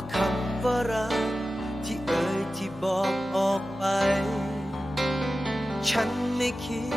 ว่าคำว่ารักที่เอ่ยที่บอกออกไป ฉันไม่คิด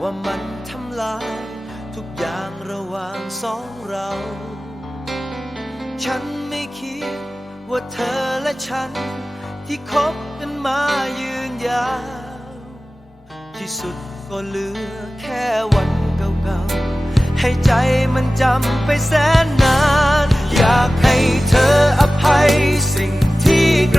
ว่ามันทำลาย ทุกอย่างระหว่างสองเรา ฉันไม่คิดว่าเธอและฉัน ที่คบกันมายืนยาว ที่สุดก็เหลือแค่วันเก่าๆให้ใจมันจำไปแสน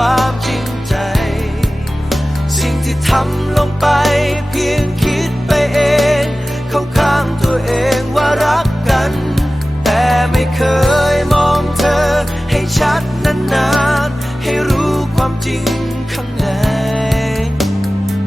ความจริงใจ สิ่งที่ทำลงไปเพียงคิดไปเอง เข้าข้างตัวเองว่ารักกัน แต่ไม่เคยมองเธอให้ชัดนานๆ ให้รู้ความจริงข้างใน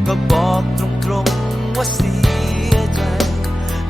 ก็บอกตรงๆว่าเสียใจ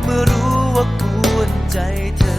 เมื่อรู้ว่ากวนใจเธอ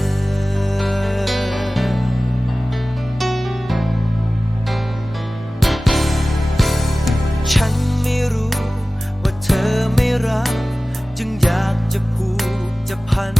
จะพัน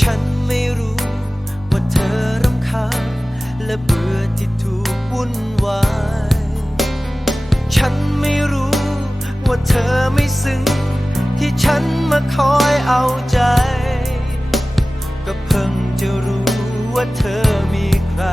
ฉันไม่รู้ว่าเธอรำคาญและเบื่อที่ถูกวุ่นวาย ฉันไม่รู้ว่าเธอไม่ซึ้งที่ฉันมาคอยเอาใจ ก็เพิ่งจะรู้ว่าเธอมีใคร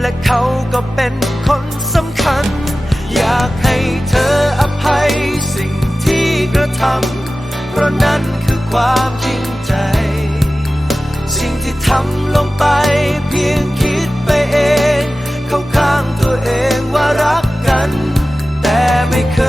และเขาก็เป็นคนสำคัญ อยากให้เธออภัยสิ่งที่กระทำเพราะนั่น ความจริงใจ สิ่งที่ทำลงไปเพียงคิดไปเอง เข้าข้างตัวเองว่ารักกัน แต่ไม่เค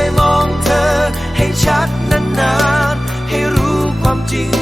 ยมองเธอให้ชัดนานๆให้รู้ความจริง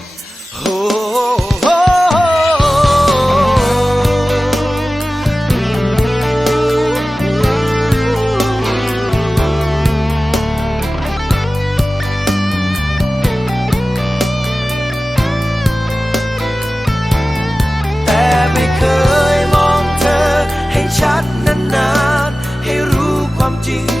ห้รู้ความจริง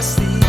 ๆ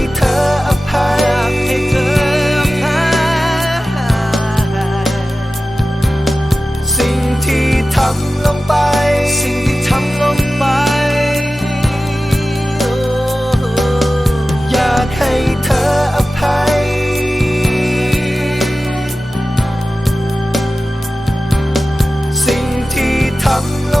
love.